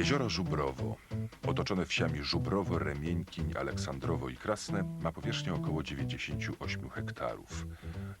Jezioro Żubrowo, otoczone wsiami Żubrowo, Remieńkiń, Aleksandrowo i Krasne, ma powierzchnię około 98 hektarów.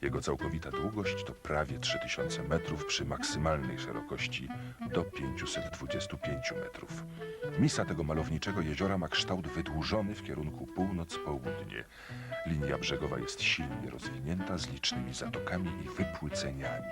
Jego całkowita długość to prawie 3000 metrów przy maksymalnej szerokości do 525 metrów. Misa tego malowniczego jeziora ma kształt wydłużony w kierunku północ-południe. Linia brzegowa jest silnie rozwinięta z licznymi zatokami i wypłyceniami,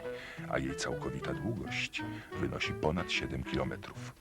a jej całkowita długość wynosi ponad 7 kilometrów.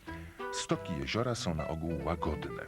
Stoki jeziora są na ogół łagodne.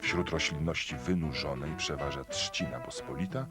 Wśród roślinności wynurzonej przeważa trzcina pospolita,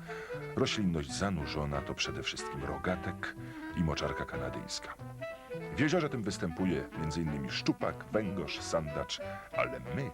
roślinność zanurzona to przede wszystkim rogatek i moczarka kanadyjska. W jeziorze tym występuje m.in. szczupak, węgorz, sandacz, ale my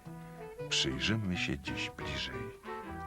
przyjrzymy się dziś bliżej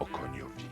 okoniowi.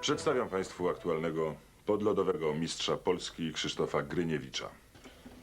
Przedstawiam Państwu aktualnego podlodowego mistrza Polski Krzysztofa Gryniewicza.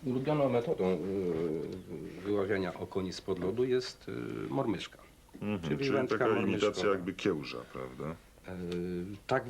Ulubioną metodą y, wyławiania okoni z podlodu jest y, mormyszka. Mhm, Czyli wędka mormyszkowa. kiełża, prawda? Y, Tak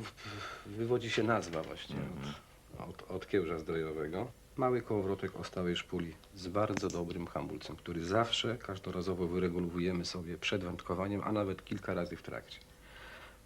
wywodzi się nazwa właśnie od, od, od kiełża zdrojowego. Mały kołowrotek o stałej szpuli z bardzo dobrym hamulcem, który zawsze każdorazowo wyregulowujemy sobie przed wędkowaniem, a nawet kilka razy w trakcie.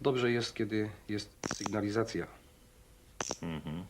Dobrze jest, kiedy jest sygnalizacja.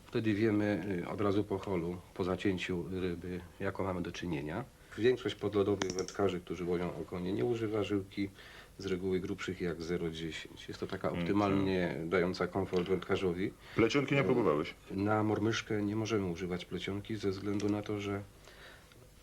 Wtedy wiemy y, od razu po holu, po zacięciu ryby, jaką mamy do czynienia. Większość podlodowych wędkarzy, którzy łowią okonie, nie używa żyłki z reguły grubszych jak 0,10. Jest to taka optymalnie dająca komfort wędkarzowi. Plecionki nie próbowałeś? Na mormyszkę nie możemy używać plecionki ze względu na to, że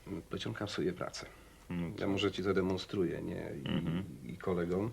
mm, plecionka psuje pracę. Ja może ci zademonstruję, nie? I, i kolegom,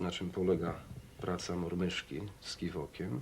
na czym polega praca mormyszki z kiwokiem.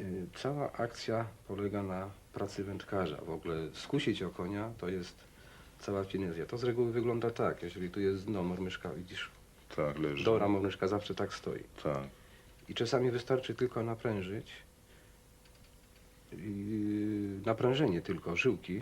Y, Cała akcja polega na pracy wędkarza. W ogóle skusić okonia to jest cała finezja. To z reguły wygląda tak, jeżeli tu jest dno mormyszka, widzisz, Tak, leży. dobra mormyszka zawsze tak stoi. Tak. I czasami wystarczy tylko naprężyć, yy, naprężenie tylko żyłki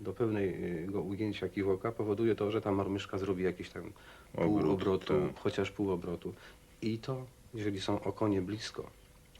do pewnego ugięcia kiwoka powoduje to, że ta marmyszka zrobi jakiś tam pół Obrót, obrotu, tak. chociaż pół obrotu. I to, jeżeli są okonie blisko,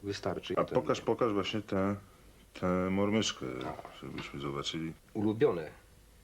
wystarczy. A Ten pokaż, pokaż właśnie tę tę mormyszkę, żebyśmy zobaczyli. Ulubione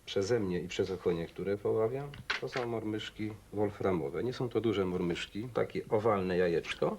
przeze mnie i przez okonie, które poławiam, to są mormyszki wolframowe. Nie są to duże mormyszki, takie owalne jajeczko.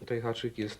Tutaj haczyk jest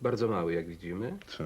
bardzo mały, jak widzimy. Co?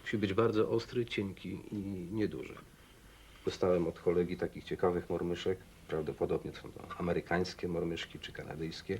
Musi być bardzo ostry, cienki i nieduży. Dostałem od kolegi takich ciekawych mormyszek. Prawdopodobnie są to amerykańskie mormyszki czy kanadyjskie.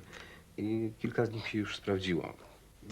I kilka z nich się już sprawdziło.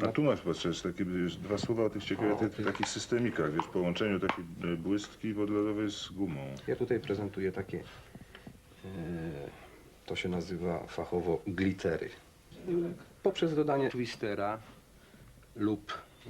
A tu masz patrzeć, takie wiesz, dwa słowa o tych ciekawych, O, tych, takich systemikach, wiesz, połączeniu takiej e, błystki podlodowej z gumą. Ja tutaj prezentuję takie, e, to się nazywa fachowo glittery. Poprzez dodanie twistera lub e,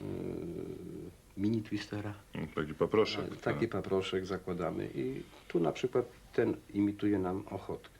mini twistera. Mm, Taki paproszek. E, Taki paproszek zakładamy i tu na przykład ten imituje nam ochotkę.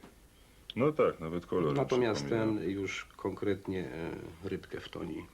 No tak, nawet kolor. Natomiast przypomina. ten już konkretnie e, rybkę w toni.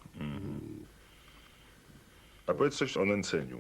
A powiedz coś o nęceniu.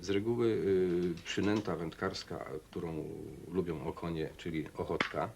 Z reguły y, przynęta wędkarska, którą lubią okonie, czyli ochotka,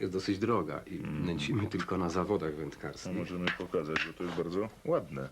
jest dosyć droga i nęcimy tylko na zawodach No wędkarskich. możemy pokazać, bo to jest bardzo ładne.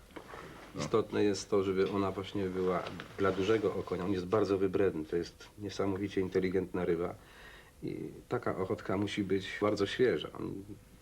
Istotne jest to, żeby ona właśnie była dla dużego okonia. On jest bardzo wybredny, to jest niesamowicie inteligentna ryba. I taka ochotka musi być bardzo świeża.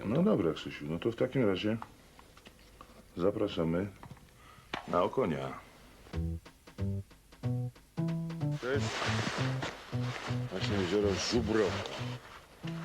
No dobra, Krzysiu, no to w takim razie zapraszamy na okonia. To jest właśnie jezioro Żubrowo.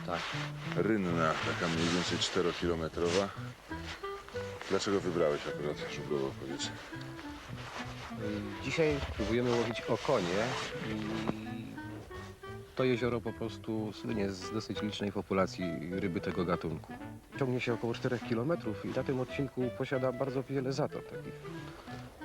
Tak. Rynna, taka mniej więcej 4-kilometrowa. Dlaczego wybrałeś akurat Żubrowo, powiedz? Dzisiaj próbujemy łowić okonie i to jezioro po prostu słynie z dosyć licznej populacji ryby tego gatunku. Ciągnie się około 4 km i na tym odcinku posiada bardzo wiele zatok takich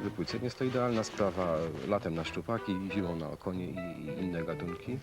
wypłyceń. Jest to idealna sprawa latem na szczupaki, zimą na okonie i inne gatunki.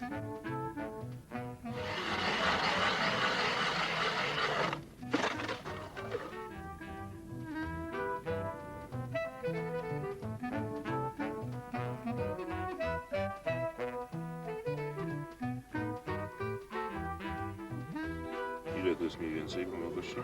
Ile to jest mniej więcej głębokości?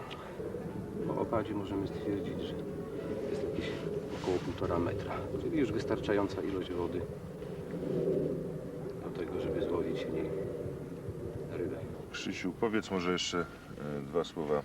Po opadzie możemy stwierdzić, że jest jakieś około 1,5 metra, czyli już wystarczająca ilość wody do tego, żeby złowić niej rybę. Krzysiu, powiedz może jeszcze e, dwa słowa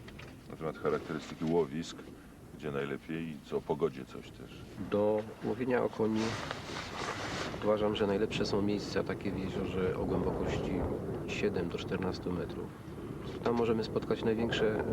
na temat charakterystyki łowisk, gdzie najlepiej i co o pogodzie coś też. Do łowienia okoni uważam, że najlepsze są miejsca takie w jeziorze o głębokości 7 do 14 metrów. Tam możemy spotkać największe e,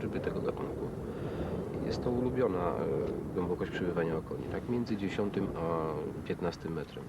ryby tego gatunku. Jest to ulubiona e, głębokość przebywania okoni, tak między 10 a 15 metrem.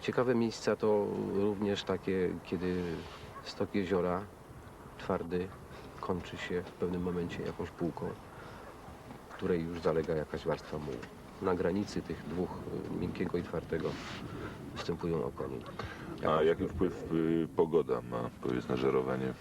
Ciekawe miejsca to również takie, kiedy stok jeziora twardy kończy się w pewnym momencie jakąś półką której już zalega jakaś warstwa mułu. Na granicy tych dwóch, y, miękkiego i twardego, występują okonie. A jaki wpływ y, pogoda ma, powiedz, na żerowanie?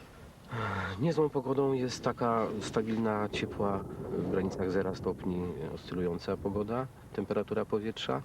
Niezłą pogodą jest taka stabilna, ciepła, w granicach 0 stopni oscylująca pogoda, temperatura powietrza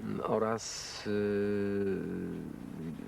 mm, oraz yy,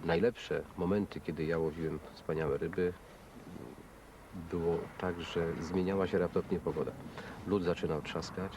najlepsze momenty, kiedy ja łowiłem wspaniałe ryby, było tak, że zmieniała się raptownie pogoda. Lód zaczynał trzaskać,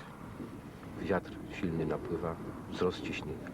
wiatr silny napływa, wzrost ciśnienia.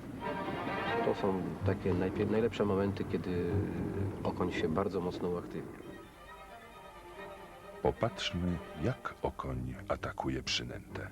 To są takie najlepsze momenty, kiedy okoń się bardzo mocno uaktywnia. Popatrzmy, jak okoń atakuje przynętę.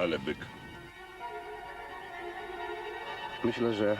Ale byk. Myślę, że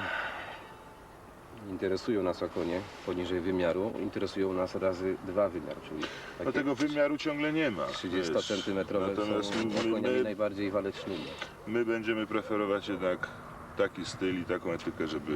interesują nas okonie poniżej wymiaru. Interesują nas razy dwa wymiar, czyli No tego wymiaru ciągle nie ma. 30 wiesz. centymetrowe Natomiast są my, okoniami my, najbardziej walecznymi. my będziemy preferować jednak taki styl i taką etykę, żeby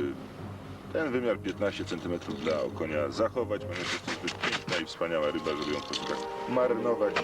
ten wymiar 15 cm dla okonia zachować, ponieważ jest to zbyt piękna i wspaniała ryba, żeby ją po prostu tak marnować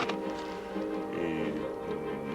i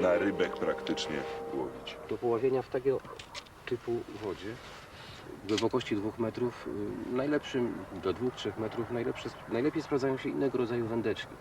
na rybek praktycznie łowić. Do poławienia w takiego typu wodzie głębokości dwóch metrów, y, najlepszym do dwóch, trzech metrów, najlepsze, najlepiej sprawdzają się innego rodzaju wędeczki.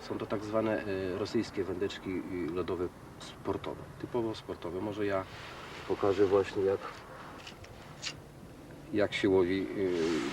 Są to tak zwane y, rosyjskie wędeczki y, lodowe sportowe, typowo sportowe. Może ja pokażę właśnie jak, jak się łowi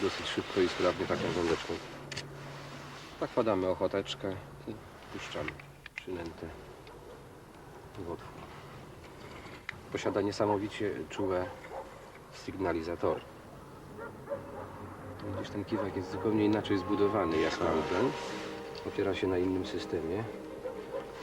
dosyć szybko i sprawnie taką wędeczką. Zakładamy ochoteczkę i puszczamy przynętę w otwór posiada niesamowicie czułe sygnalizatory. Gdzieś ten kiwak jest zupełnie inaczej zbudowany jak tamten. Opiera się na innym systemie.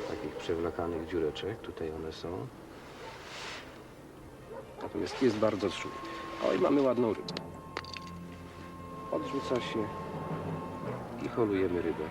Takich przewlakanych dziureczek. Tutaj one są. Natomiast jest bardzo czuły. O i mamy ładną rybę. Odrzuca się i holujemy rybę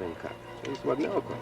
rękami. To jest ładne oko.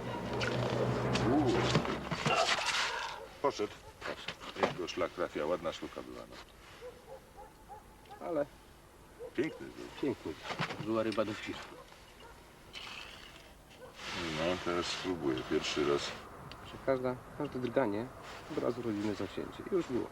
Uuu. Poszedł. Jego szlak trafia, ładna sztuka była. No. Ale Piękny był. piękny. Była ryba do firu. No, teraz spróbuję pierwszy raz. że każda, każde drganie od razu robimy zacięcie. I Już było.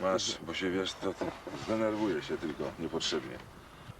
Masz, bo się wiesz, to, to zdenerwuje się tylko niepotrzebnie.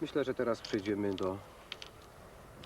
Myślę, że teraz przejdziemy do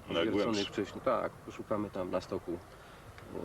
Na głębszy. wcześniej. Tak, poszukamy tam na stoku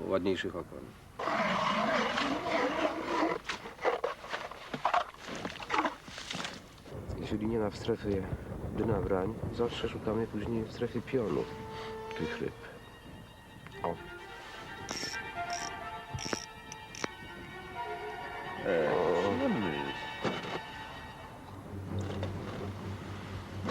ładniejszych okon. Jeżeli nie ma w strefie dna brań, zawsze szukamy później w strefie pionów tych ryb. O, E, przyjemny jest.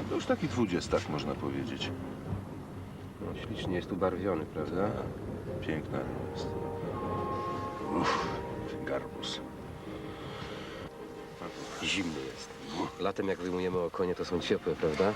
To już taki dwudziestak można powiedzieć. no, ślicznie jest ubarwiony, prawda? Piękna jest. Uff, ten garbus. Zimny jest. Latem jak wyjmujemy okonie, to są ciepłe, prawda?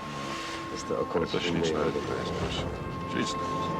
Jest to okoń To śliczne to jest, proszę. Śliczne.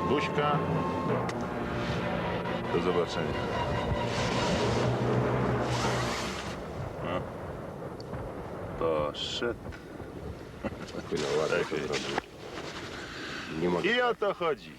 Buźka. Do zobaczenia. No. Poszedł. Ładnie Tak to jest. zrobił. Nie mogę. I o to chodzi.